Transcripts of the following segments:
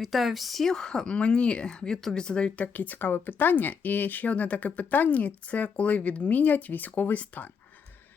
Вітаю всіх. Мені в Ютубі задають такі цікаві питання. І ще одне таке питання це коли відмінять військовий стан.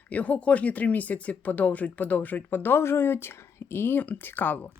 Його кожні три місяці подовжують, подовжують, подовжують. І цікаво.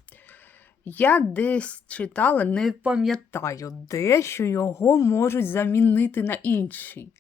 Я десь читала, не пам'ятаю, де що його можуть замінити на інший.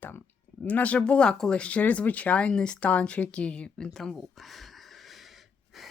Там, в нас же була колись чрезвичайний стан, чи який він там був.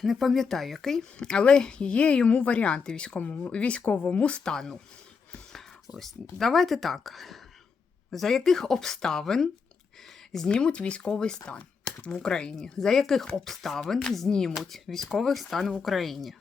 Не пам'ятаю який, але є йому варіанти військовому, військовому стану. Ось, давайте так. За яких обставин знімуть військовий стан в Україні? За яких обставин знімуть військовий стан в Україні?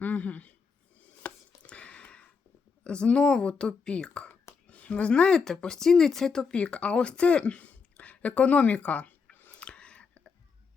Угу. Знову тупік. Ви знаєте, постійний цей тупік. А ось це економіка.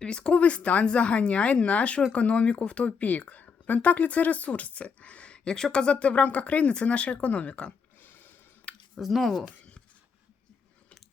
Військовий стан заганяє нашу економіку в тупік. Пентаклі це ресурси. Якщо казати в рамках країни, це наша економіка. Знову.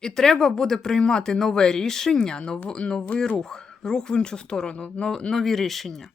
І треба буде приймати нове рішення, нов, новий рух. Рух в іншу сторону, нов, нові рішення.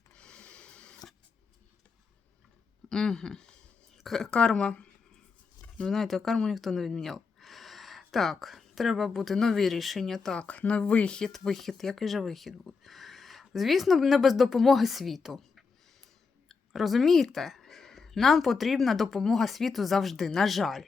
Угу. Карма. Ви знаєте, карму ніхто не відміняв. Так, треба бути нові рішення. Так, на вихід, вихід. Який же вихід буде? Звісно, не без допомоги світу. Розумієте? Нам потрібна допомога світу завжди, на жаль.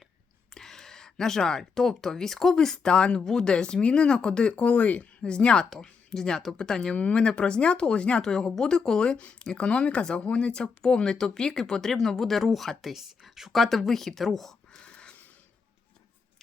На жаль, тобто військовий стан буде змінено, коли, коли знято. Знято питання. Ми не про знято, але знято його буде, коли економіка загониться в повний топік і потрібно буде рухатись, шукати вихід, рух.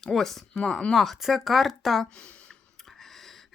Ось мах, це карта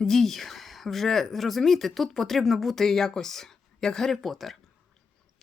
дій. Вже розумієте, тут потрібно бути якось як Гаррі Поттер.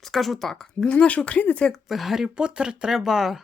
Скажу так, для нашої країни це як Гаррі Поттер треба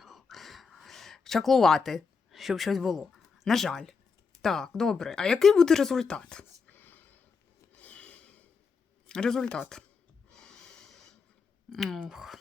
чаклувати, щоб щось було. На жаль. Так, добре. А який буде результат? Результат. Ох.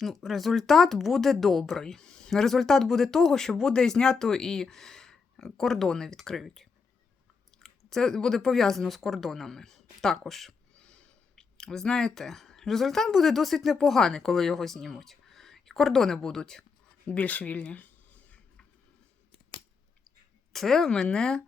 Ну, Результат буде добрий. Результат буде того, що буде знято і кордони відкриють. Це буде пов'язано з кордонами. Також. Ви знаєте, результат буде досить непоганий, коли його знімуть. І кордони будуть більш вільні. Це мене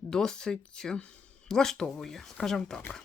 досить влаштовує, скажімо так.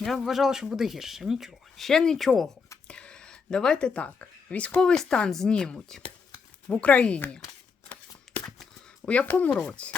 Я вважала, що буде гірше. Нічого. Ще нічого. Давайте так. Військовий стан знімуть в Україні. У якому році?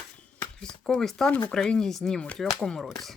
Військовий стан в Україні знімуть. У якому році?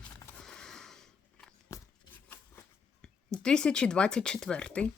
2024.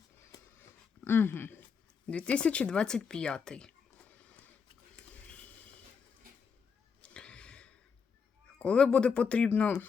Угу. 2025. Коли буде потрібно.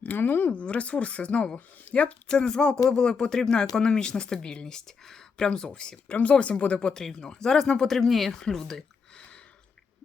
Ну, ресурси знову. Я б це назвала, коли була потрібна економічна стабільність. Прям зовсім. Прям зовсім буде потрібно. Зараз нам потрібні люди.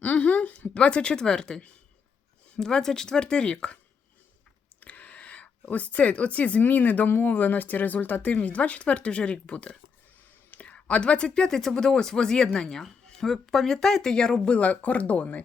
Угу, 24-й. 24-й рік. Ось це, оці зміни домовленості, результативність. 24-й вже рік буде. А 25-й це буде ось воз'єднання. Ви пам'ятаєте, я робила кордони?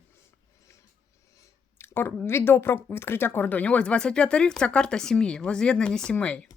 Кор... Відео про відкриття кордонів. Ось 25-й рік це карта сім'ї, воз'єднання сімей.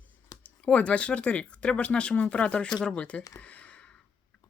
Ось 24 рік. Треба ж нашому імператору що зробити.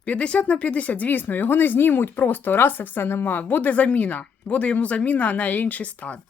50 на 50, звісно, його не знімуть просто, раз і все нема. Буде заміна. Буде йому заміна на інший стан.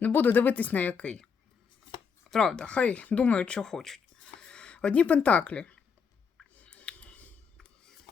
Не буду дивитись на який. Правда, хай думають, що хочуть. Одні пентаклі.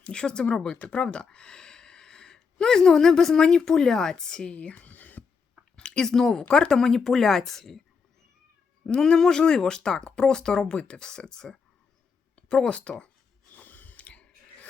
І що з цим робити, правда? Ну і знову не без маніпуляції. І знову карта маніпуляції. Ну, неможливо ж так просто робити все це. Просто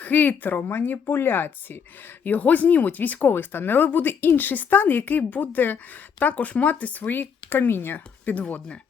хитро, маніпуляції. Його знімуть військовий стан, але буде інший стан, який буде також мати свої каміння підводне.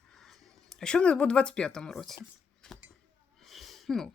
А що в нас буде у 25-му році? Ну,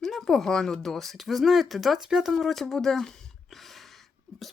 непогано досить. Ви знаєте, в 25-му році буде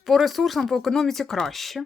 по ресурсам, по економіці краще.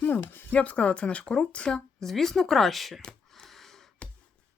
Ну, я б сказала, це наша корупція. Звісно, краще.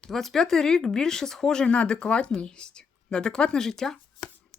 25-й рік більше схожий на адекватність, на адекватне життя,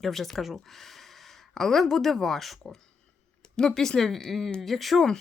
я вже скажу. Але буде важко. ну, після, е, якщо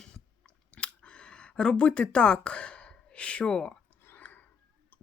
робити так, що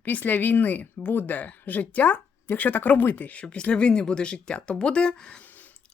після війни буде життя, якщо так робити, що після війни буде життя, то буде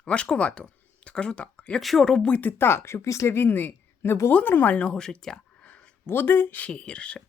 важкувато. Скажу так. Якщо робити так, що після війни не було нормального життя, буде ще гірше.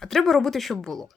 А треба робити, щоб було.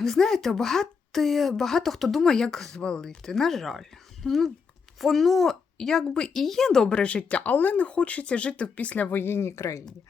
Ви знаєте, багато, багато хто думає, як звалити. На жаль. Ну, воно якби і є добре життя, але не хочеться жити в післявоєнній країні.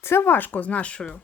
Це важко з нашою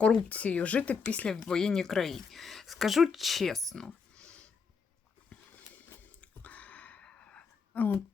корупцією жити в післявоєнній країні. Скажу чесно.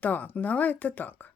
Так, давайте так.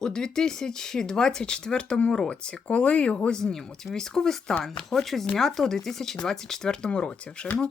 У 2024 році, коли його знімуть, військовий стан хочуть зняти у 2024 році вже. Ну,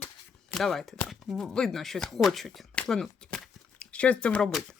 давайте так. Видно, щось хочуть, планують. Щось з цим робити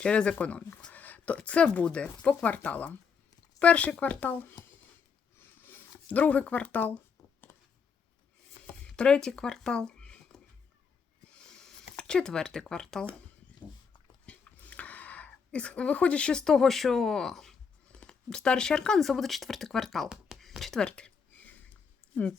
через економіку. То це буде по кварталам. Перший квартал, другий квартал, третій квартал, четвертий квартал. І виходячи з того, що старший аркан, це буде четвертий квартал. Четвертий.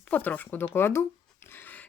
Потрошку докладу.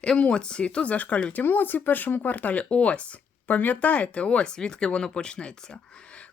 Емоції. Тут зашкалюють емоції в першому кварталі. Ось. Пам'ятаєте, ось відки воно почнеться.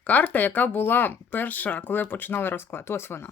Карта, яка була перша, коли я починала розклад. Ось вона.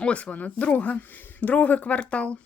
Ось вона. Друга. Другий квартал.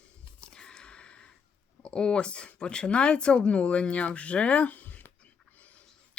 Ось. Починається обнулення вже.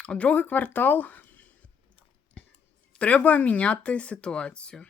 Другий квартал. Треба міняти ситуацію.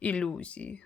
Ілюзії.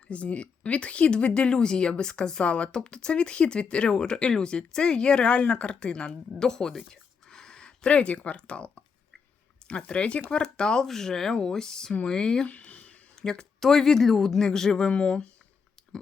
Відхід від ілюзій, я би сказала. Тобто це відхід від ілюзій. Це є реальна картина, доходить. Третій квартал. А третій квартал вже ось ми, як той відлюдник, живемо.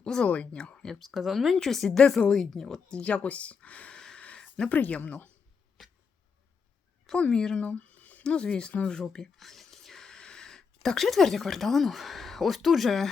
У залиднях, я б сказала. Ну, нічого, сі, де залидні? От якось неприємно. Помірно. Ну, звісно, в жопі. Так, четвертий квартал, ну. Ось тут же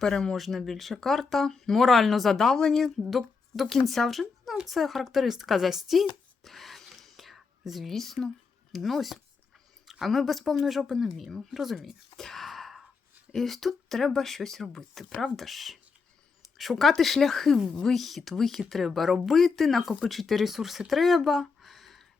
переможна більше карта. Морально задавлені до, до кінця вже. Ну, це характеристика застій. Звісно. Ну, ось. А ми без повної жопи не вміємо, розумію. І ось тут треба щось робити, правда ж? Шукати шляхи, вихід. Вихід треба робити, накопичити ресурси треба.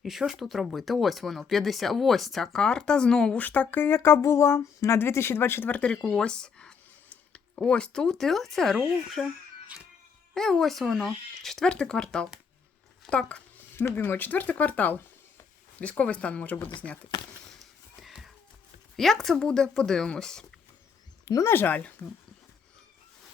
І що ж тут робити? Ось воно, 50. Ось ця карта, знову ж таки, яка була на 2024 рік. Ось. Ось тут, і оце рух. І ось воно. Четвертий квартал. Так, любимо, четвертий квартал. Військовий стан може бути знятий. Як це буде, подивимось. Ну, на жаль.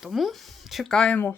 Тому чекаємо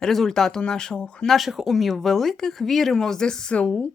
результату нашого, наших умів великих. Віримо в ЗСУ.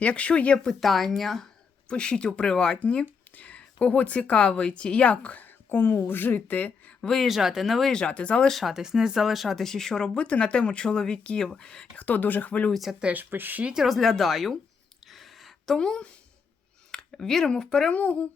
Якщо є питання, пишіть у приватні. Кого цікавить, як кому жити, виїжджати, не виїжджати, залишатись, не залишатись і що робити. На тему чоловіків, хто дуже хвилюється, теж пишіть, розглядаю. Тому віримо в перемогу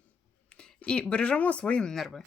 і бережемо свої нерви.